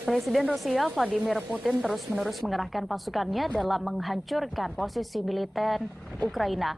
Presiden Rusia Vladimir Putin terus-menerus mengerahkan pasukannya dalam menghancurkan posisi militer Ukraina.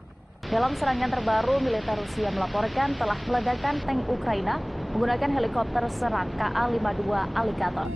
Dalam serangan terbaru, militer Rusia melaporkan telah meledakkan tank Ukraina menggunakan helikopter serang KA-52 Alligator.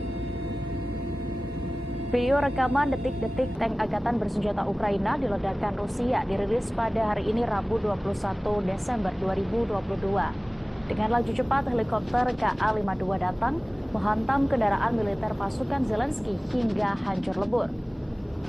Video rekaman detik-detik tank angkatan bersenjata Ukraina diledakkan Rusia dirilis pada hari ini Rabu 21 Desember 2022. Dengan laju cepat, helikopter KA-52 datang menghantam kendaraan militer pasukan Zelensky hingga hancur lebur.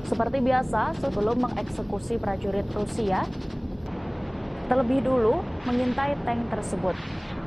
Seperti biasa, sebelum mengeksekusi prajurit Rusia, terlebih dulu mengintai tank tersebut.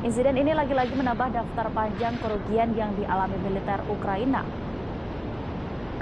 Insiden ini lagi-lagi menambah daftar panjang kerugian yang dialami militer Ukraina.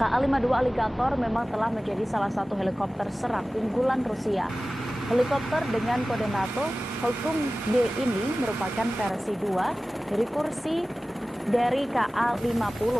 KA-52 Alligator memang telah menjadi salah satu helikopter serang unggulan Rusia Helikopter dengan kode NATO Hukum D ini merupakan versi 2 dari kursi dari KA-50.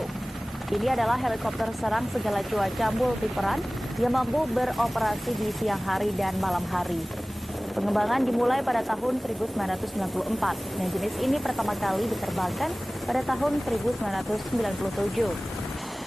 Ini adalah helikopter serang segala cuaca multiperan yang mampu beroperasi di siang hari dan malam hari. Pengembangan dimulai pada tahun 1994 dan jenis ini pertama kali diterbangkan pada tahun 1997.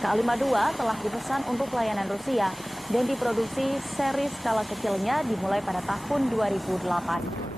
K-52 telah dipesan untuk pelayanan Rusia dan diproduksi seri skala kecilnya dimulai pada tahun 2008.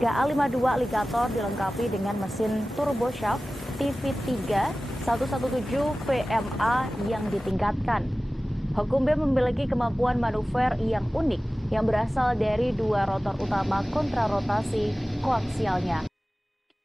GA-52 Alligator dilengkapi dengan mesin turboshaft TV3 117 PMA yang ditingkatkan. Hukum B memiliki kemampuan manuver yang unik yang berasal dari dua rotor utama kontrarotasi koaksialnya.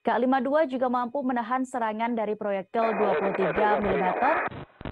K-52 juga mampu menahan serangan dari proyektil 23 mm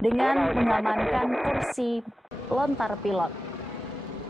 dengan mengamankan kursi lontar pilot.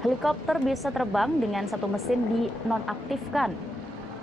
Helikopter bisa terbang dengan satu mesin dinonaktifkan.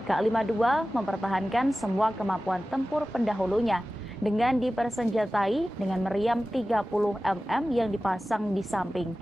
K-52 mempertahankan semua kemampuan tempur pendahulunya dengan dipersenjatai dengan meriam 30 mm yang dipasang di samping.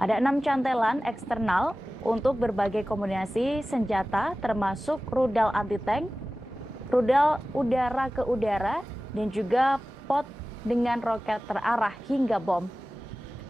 Ada enam cantelan eksternal untuk berbagai kombinasi senjata termasuk rudal anti-tank, rudal udara ke udara, dan juga pot dengan roket terarah hingga bom.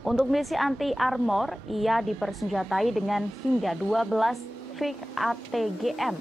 Untuk misi anti-armor, ia dipersenjatai dengan hingga 12 FIG ATGM.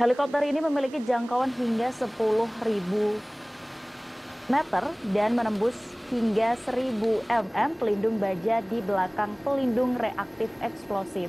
Helikopter ini memiliki jangkauan hingga 10.000 meter dan menembus hingga 1000 mm pelindung baja di belakang pelindung reaktif eksplosif.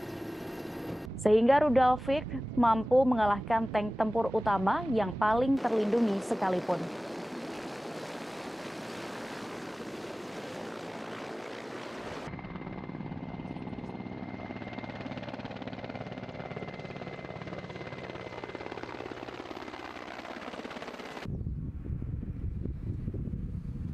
Sehingga rudal FIG mampu mengalahkan tank tempur utama yang paling terlindungi sekalipun.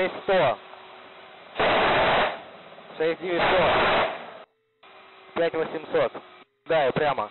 6100. 6900. 5800. Да, и прямо.